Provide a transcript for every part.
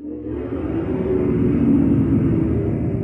よし!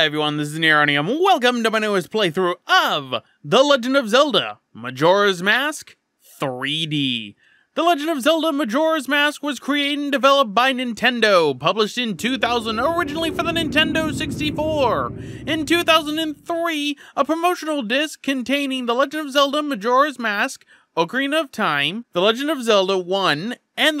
Hello everyone, this is Neronium. Welcome to my newest playthrough of The Legend of Zelda Majora's Mask 3D. The Legend of Zelda Majora's Mask was created and developed by Nintendo, published in 2000 originally for the Nintendo 64. In 2003, a promotional disc containing The Legend of Zelda Majora's Mask, Ocarina of Time, The Legend of Zelda 1, and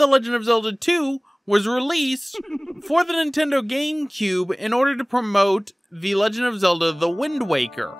The Legend of Zelda 2 was released for the Nintendo GameCube in order to promote The Legend of Zelda The Wind Waker.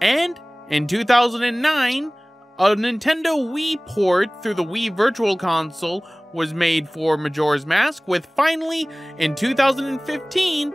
And in 2009, a Nintendo Wii port through the Wii Virtual Console was made for Majora's Mask, with finally, in 2015,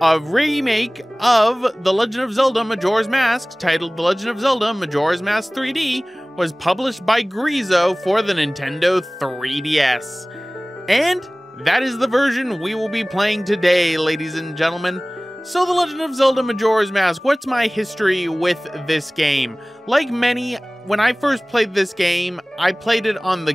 a remake of The Legend of Zelda Majora's Mask, titled The Legend of Zelda Majora's Mask 3D, was published by Grezzo for the Nintendo 3DS. And that is the version we will be playing today, ladies and gentlemen. So, The Legend of Zelda Majora's Mask, what's my history with this game? Like many, when I first played this game, I played it on the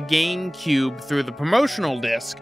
GameCube through the promotional disc,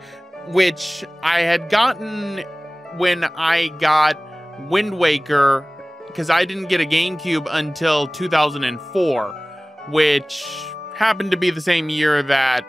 which I had gotten when I got Wind Waker, because I didn't get a GameCube until 2004, which happened to be the same year that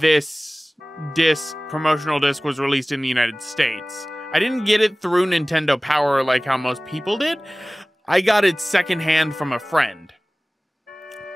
this disc promotional disc was released in the United States. I didn't get it through Nintendo Power like how most people did. I got it secondhand from a friend.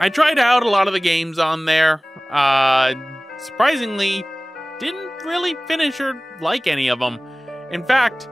I tried out a lot of the games on there. Uh, surprisingly, didn't really finish or like any of them. In fact,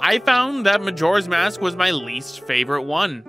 I found that Majora's Mask was my least favorite one.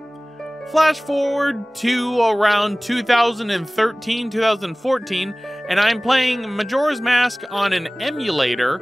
Flash forward to around 2013, 2014, and I'm playing Majora's Mask on an emulator,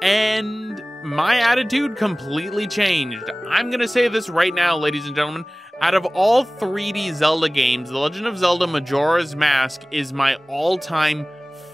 and my attitude completely changed. I'm gonna say this right now, ladies and gentlemen. Out of all 3D Zelda games, The Legend of Zelda Majora's Mask is my all-time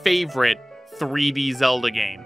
favorite 3D Zelda game.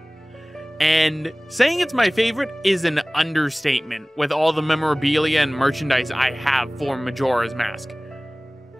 And saying it's my favorite is an understatement with all the memorabilia and merchandise I have for Majora's Mask.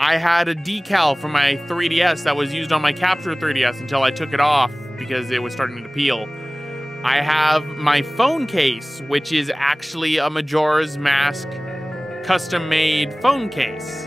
I had a decal for my 3DS that was used on my Capture 3DS until I took it off because it was starting to peel. I have my phone case, which is actually a Majora's Mask custom made phone case.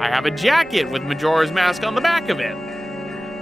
I have a jacket with Majora's Mask on the back of it.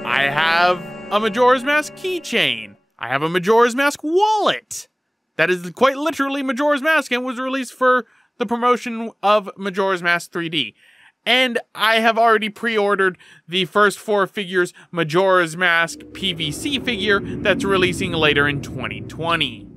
I have a Majora's Mask keychain. I have a Majora's Mask wallet. That is quite literally Majora's Mask and was released for the promotion of Majora's Mask 3D. And I have already pre-ordered the first four figures Majora's Mask PVC figure that's releasing later in 2020.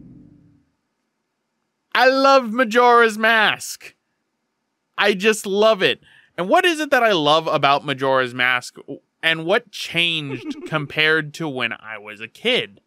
I love Majora's Mask. I just love it. And what is it that I love about Majora's Mask and what changed compared to when I was a kid?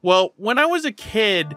Well, when I was a kid,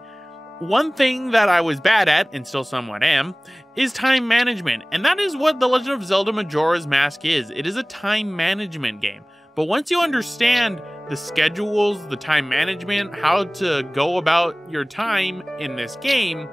one thing that I was bad at, and still somewhat am, is time management. And that is what The Legend of Zelda Majora's Mask is. It is a time management game. But once you understand the schedules, the time management, how to go about your time in this game,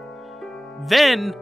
then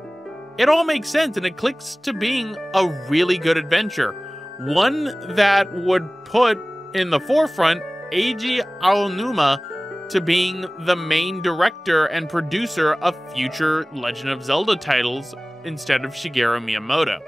it all makes sense and it clicks to being a really good adventure. One that would put in the forefront Eiji Aonuma to being the main director and producer of future Legend of Zelda titles instead of Shigeru Miyamoto.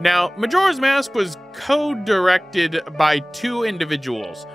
Now, Majora's Mask was co-directed by two individuals.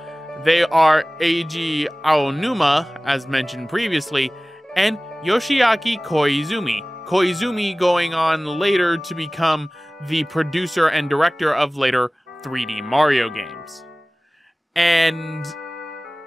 They are Eiji Aonuma, as mentioned previously, and Yoshiaki Koizumi. Koizumi going on later to become the producer and director of later 3D Mario games. And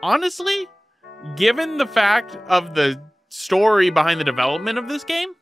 honestly, given the fact of the story behind the development of this game,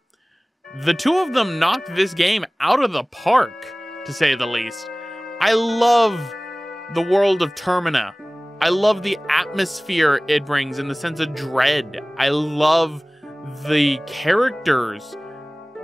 the two of them knocked this game out of the park, to say the least. I love the world of Termina. I love the atmosphere it brings in the sense of dread. I love the characters.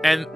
And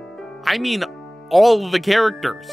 I mean all the characters.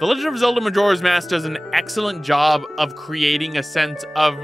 The Legend of Zelda Majora's Mask does an excellent job of creating a sense of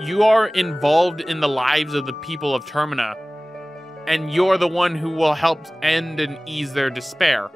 you are involved in the lives of the people of Termina, and you're the one who will help end and ease their despair.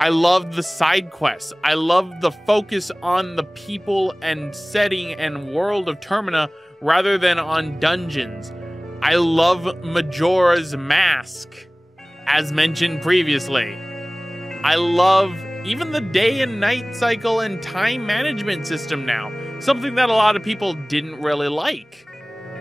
I love the side quests. I love the focus on the people and setting and world of Termina rather than on dungeons. I love Majora's Mask, as mentioned previously. I love even the day and night cycle and time management system now, something that a lot of people didn't really like.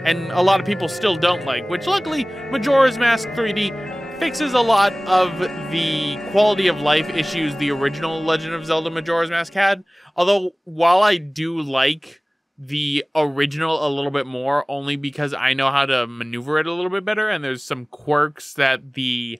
And a lot of people still don't like, which luckily Majora's Mask 3D fixes a lot of the quality of life issues the original Legend of Zelda Majora's Mask had. Although, while I do like the original a little bit more only because I know how to maneuver it a little bit better and there's some quirks that the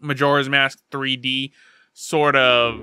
Majora's Mask 3D sort of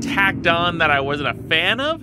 tacked on that I wasn't a fan of.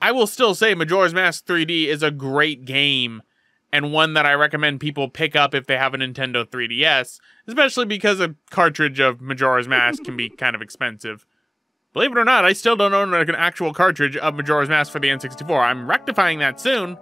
I will still say Majora's Mask 3D is a great game and one that I recommend people pick up if they have a Nintendo 3DS, especially because a cartridge of Majora's Mask can be kind of expensive. Believe it or not, I still don't own an actual cartridge of Majora's Mask for the N64. I'm rectifying that soon,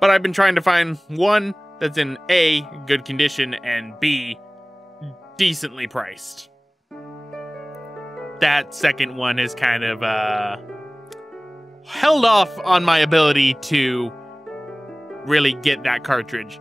but I've been trying to find one that's in A, good condition, and B, decently priced. That second one is kind of, uh, held off on my ability to really get that cartridge.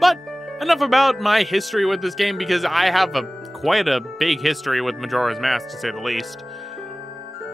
But enough about my history with this game because I have a quite a big history with Majora's Mask to say the least.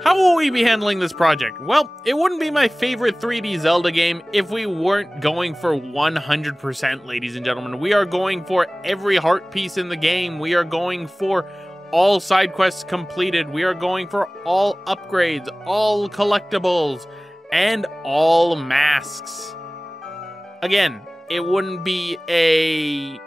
How will we be handling this project? Well, it wouldn't be my favorite 3D Zelda game if we weren't going for 100%, ladies and gentlemen. We are going for every heart piece in the game. We are going for all side quests completed. We are going for all upgrades, all collectibles, and all masks. Again, it wouldn't be a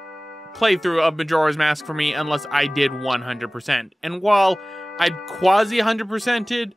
playthrough of Majora's Mask for me unless I did 100%. And while I'd quasi 100%ed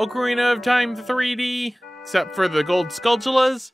Ocarina of Time 3D, except for the gold Skulltulas.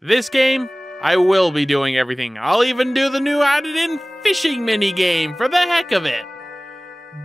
This game, I will be doing everything. I'll even do the new added in fishing mini game for the heck of it.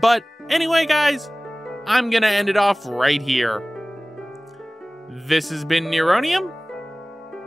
But anyway, guys, I'm gonna end it off right here. This has been Neronium,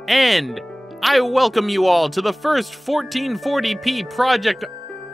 and I welcome you all to the first 1440p project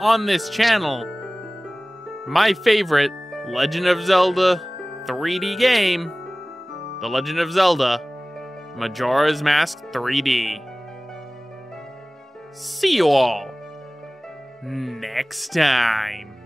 on this channel. My favorite Legend of Zelda 3D game, The Legend of Zelda Majora's Mask 3D. See you all next time.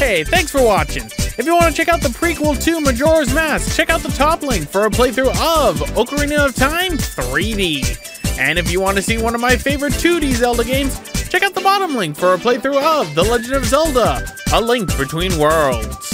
Hey, thanks for watching. If you want to check out the prequel to Majora's Mask, check out the top link for a playthrough of Ocarina of Time 3D. And if you want to see one of my favorite 2D Zelda games, check out the bottom link for a playthrough of The Legend of Zelda, A Link Between Worlds.